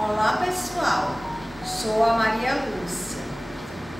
Olá pessoal, sou a Maria Lúcia.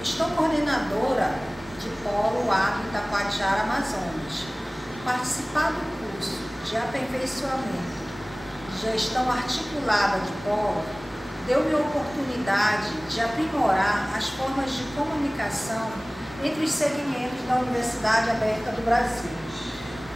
Estou coordenadora de Polo Agro Itacoatiara Amazonas. Participar do curso de aperfeiçoamento gestão articulada de polo deu-me a oportunidade de aprimorar as formas de comunicação entre os segmentos da Universidade Aberta do Brasil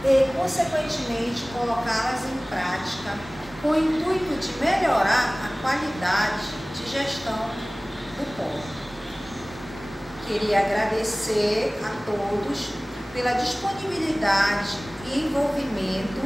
e, consequentemente, colocá-las em prática com o intuito de melhorar qualidade de gestão do polo. Queria agradecer a todos pela disponibilidade e envolvimento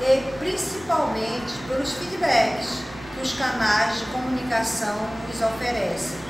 e principalmente pelos feedbacks que os canais de comunicação nos oferecem.